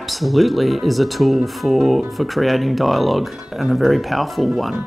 absolutely is a tool for, for creating dialogue and a very powerful one.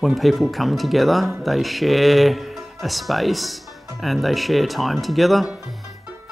When people come together, they share a space and they share time together.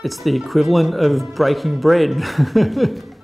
It's the equivalent of breaking bread.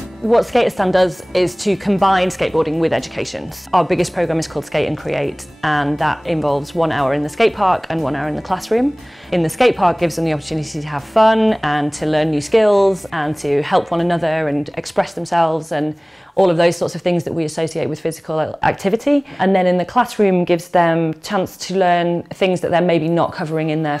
What Skateistan does is to combine skateboarding with education. Our biggest program is called Skate and Create and that involves one hour in the skate park and one hour in the classroom. In the skate park gives them the opportunity to have fun and to learn new skills and to help one another and express themselves and all of those sorts of things that we associate with physical activity. And then in the classroom gives them chance to learn things that they're maybe not covering in their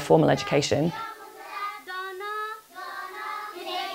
formal education.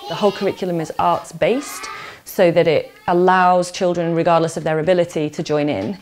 The whole curriculum is arts based so that it allows children, regardless of their ability, to join in.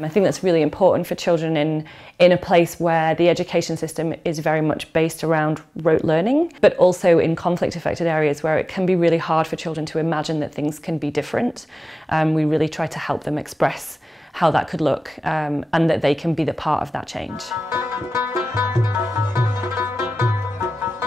I think that's really important for children in, in a place where the education system is very much based around rote learning, but also in conflict affected areas where it can be really hard for children to imagine that things can be different. Um, we really try to help them express how that could look um, and that they can be the part of that change.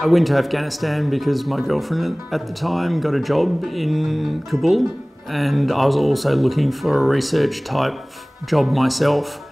I went to Afghanistan because my girlfriend at the time got a job in Kabul and I was also looking for a research type job myself.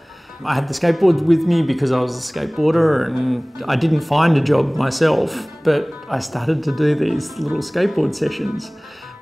I had the skateboard with me because I was a skateboarder and I didn't find a job myself, but I started to do these little skateboard sessions.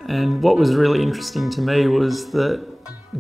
And what was really interesting to me was that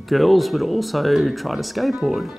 girls would also try to skateboard.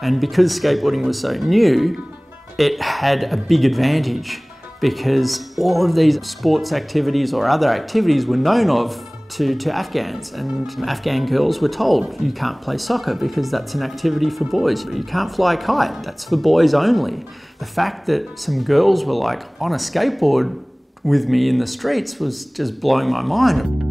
And because skateboarding was so new, it had a big advantage because all of these sports activities or other activities were known of to, to Afghans and Afghan girls were told you can't play soccer because that's an activity for boys. You can't fly a kite, that's for boys only. The fact that some girls were like on a skateboard with me in the streets was just blowing my mind.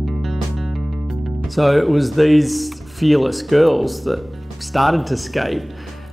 So it was these fearless girls that started to skate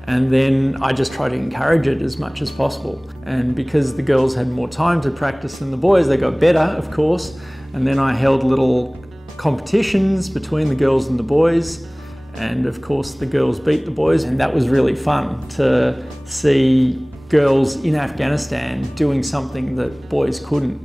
and then I just try to encourage it as much as possible. And because the girls had more time to practice than the boys, they got better, of course. And then I held little competitions between the girls and the boys. And of course, the girls beat the boys, and that was really fun to see girls in Afghanistan doing something that boys couldn't.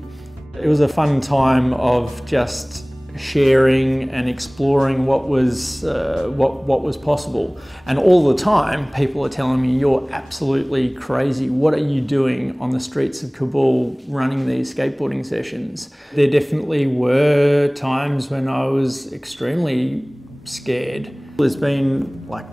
It was a fun time of just sharing and exploring what was, uh, what, what was possible. And all the time, people are telling me, you're absolutely crazy. What are you doing on the streets of Kabul running these skateboarding sessions? There definitely were times when I was extremely scared. There's been like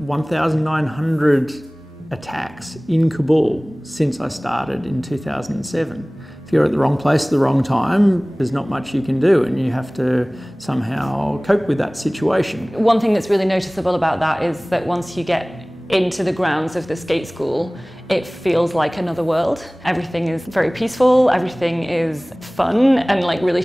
1,900 attacks in Kabul since I started in 2007 if you're at the wrong place at the wrong time, there's not much you can do and you have to somehow cope with that situation. One thing that's really noticeable about that is that once you get into the grounds of the skate school, it feels like another world. Everything is very peaceful, everything is fun and like really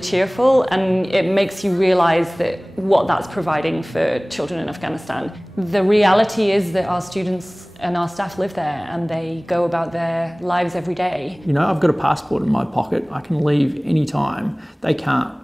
cheerful and it makes you realize that what that's providing for children in Afghanistan. The reality is that our students and our staff live there and they go about their lives every day. You know, I've got a passport in my pocket. I can leave anytime. They can't.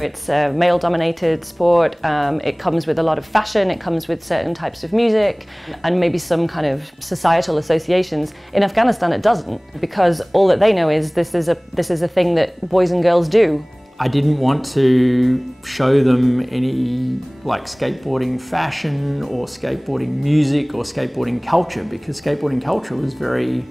It's a male dominated sport. Um, it comes with a lot of fashion, it comes with certain types of music and maybe some kind of societal associations. In Afghanistan it doesn't because all that they know is this is a, this is a thing that boys and girls do. I didn't want to show them any like skateboarding fashion or skateboarding music or skateboarding culture because skateboarding culture was very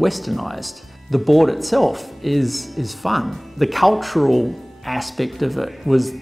westernized. The board itself is, is fun. The cultural aspect of it was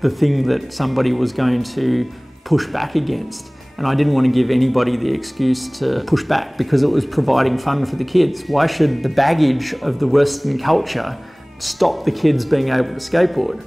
the thing that somebody was going to push back against. And I didn't want to give anybody the excuse to push back because it was providing fun for the kids. Why should the baggage of the Western culture stop the kids being able to skateboard.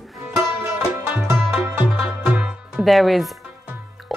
There is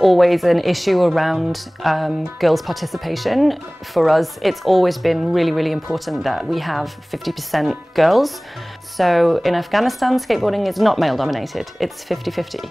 always an issue around um, girls' participation. For us, it's always been really, really important that we have 50% girls. So in Afghanistan, skateboarding is not male dominated, it's 50-50.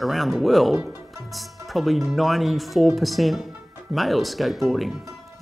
Around the world, it's probably 94% male skateboarding.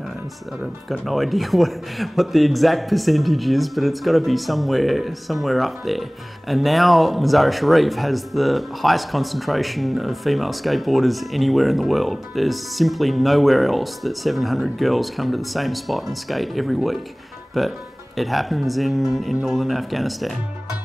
I've got no idea what, what the exact percentage is, but it's got to be somewhere somewhere up there. And now Mazar-i Sharif has the highest concentration of female skateboarders anywhere in the world. There's simply nowhere else that 700 girls come to the same spot and skate every week. But it happens in, in northern Afghanistan.